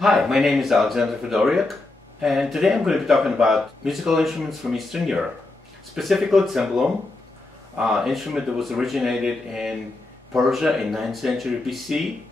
Hi, my name is Alexander Fedoriouk, and today I'm going to be talking about musical instruments from Eastern Europe, specifically cimbalom, uh, instrument that was originated in Persia in 9th century BC,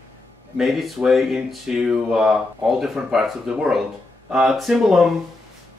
made its way into uh, all different parts of the world. Uh, cimbalom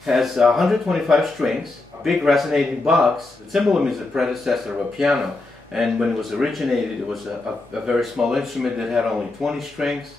has 125 strings, big resonating box. The cimbalom is the predecessor of a piano, and when it was originated, it was a, a, a very small instrument that had only 20 strings,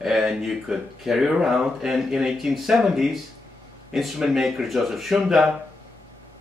and you could carry around. And in 1870s, instrument maker Joseph Schunda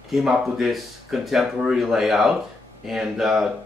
came up with this contemporary layout, and uh,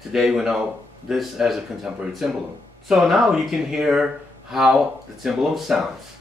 today we know this as a contemporary cimbalom. So now you can hear how the cimbalom sounds.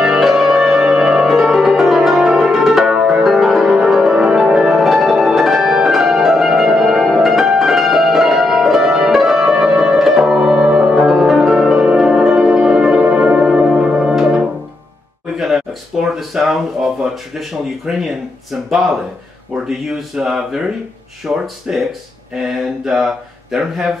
Traditional Ukrainian cymbali, where they use uh, very short sticks and uh, they don't have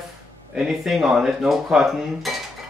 anything on it, no cotton,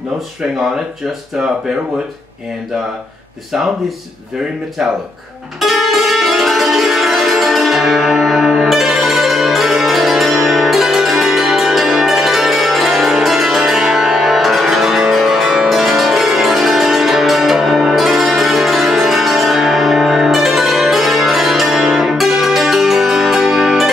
no string on it, just uh, bare wood, and the sound is very metallic.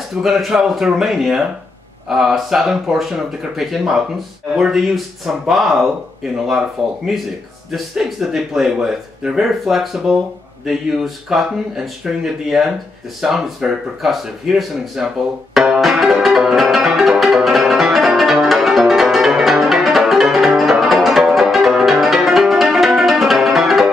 Next we're going to travel to Romania, uh, southern portion of the Carpathian Mountains, where they used cymbal in a lot of folk music. The sticks that they play with, they're very flexible. They use cotton and string at the end. The sound is very percussive. Here's an example.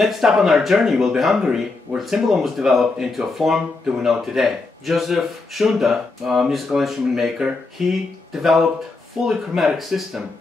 Next stop on our journey will be Hungary, where cimbalom was developed into a form that we know today. Joseph Schunda, a musical instrument maker, he developed fully chromatic system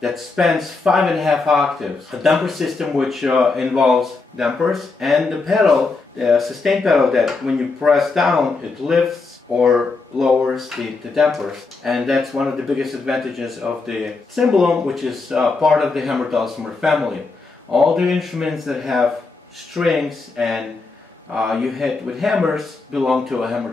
that spans five and a half octaves. A damper system which uh, involves dampers and the pedal, the sustain pedal that when you press down it lifts or lowers the, the dampers. And that's one of the biggest advantages of the cimbalom which is uh, part of the hammer dulcimer family all the instruments that have strings and uh, you hit with hammers belong to a hammer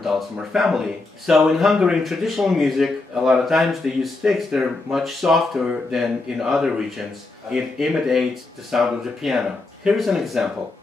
dulcimer family. So in Hungarian traditional music, a lot of times they use sticks They're much softer than in other regions. It imitates the sound of the piano. Here's an example.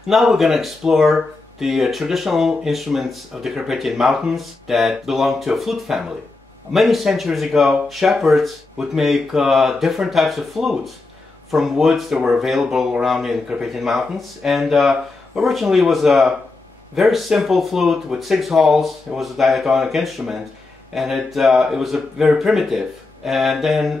Now we're going to explore the uh, traditional instruments of the Carpathian Mountains that belong to a flute family. Many centuries ago, shepherds would make uh, different types of flutes from woods that were available around in the Carpathian Mountains. And uh, originally it was a very simple flute with six holes. It was a diatonic instrument, and it, uh, it was a very primitive. And then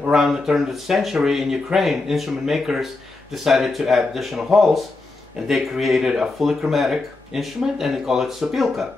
around the turn of the century in Ukraine, instrument makers decided to add additional holes, and they created a fully chromatic instrument, and they call it sopilka.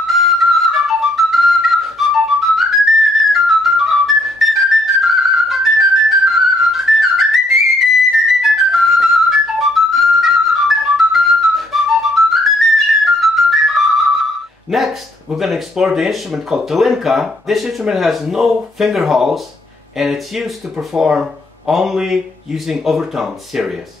Next, we're going to explore the instrument called Tilinka. This instrument has no finger holes and it's used to perform only using overtones series.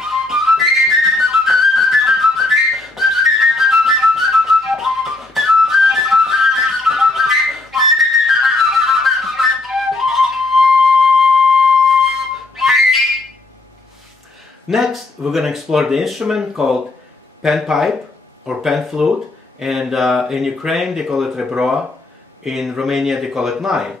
We're going to explore the instrument called pan pipe or pan flute. And uh, in Ukraine, they call it rebro. In Romania, they call it nai.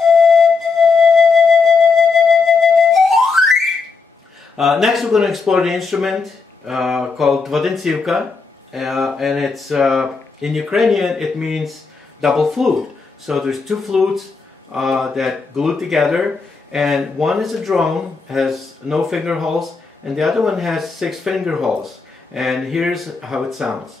Going to explore the instrument uh, called Dvodentsivka uh, and it's uh, in Ukrainian it means double flute. So there's two flutes uh, that glue together and one is a drone, has no finger holes and the other one has six finger holes and here's how it sounds.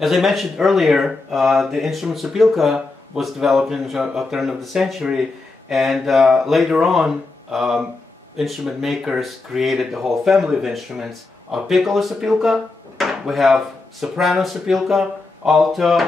As I mentioned earlier, uh, the instrument sopilka was developed in the turn of the century, and uh, later on, um, instrument makers created the whole family of instruments. Uh, piccolo sopilka, we have soprano sopilka, alto,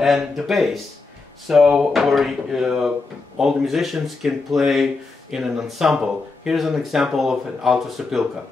and the bass. So uh, all the musicians can play in an ensemble. Here's an example of an alto sopilka.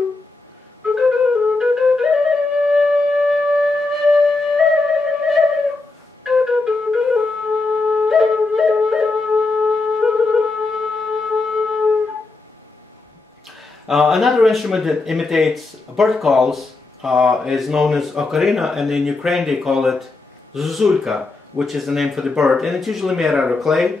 Another instrument that imitates bird calls uh, is known as ocarina, and in Ukraine they call it zozulka, which is the name for the bird, and it's usually made out of clay.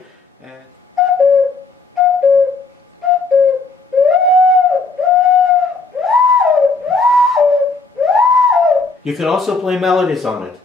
You can also play melodies on it.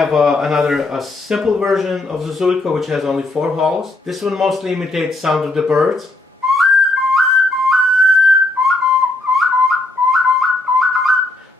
Have uh, another a simple version of the Zozulka which has only four halls. This one mostly imitates sound of the birds.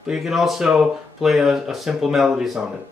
But you can also play a, a simple melodies on it.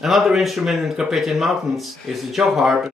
Another instrument in Carpathian Mountains is the jaw harp. I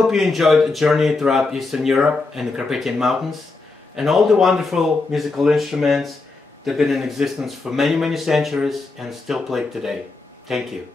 hope you enjoyed a journey throughout Eastern Europe and the Carpathian Mountains and all the wonderful musical instruments that have been in existence for many, many centuries and still played today. Thank you.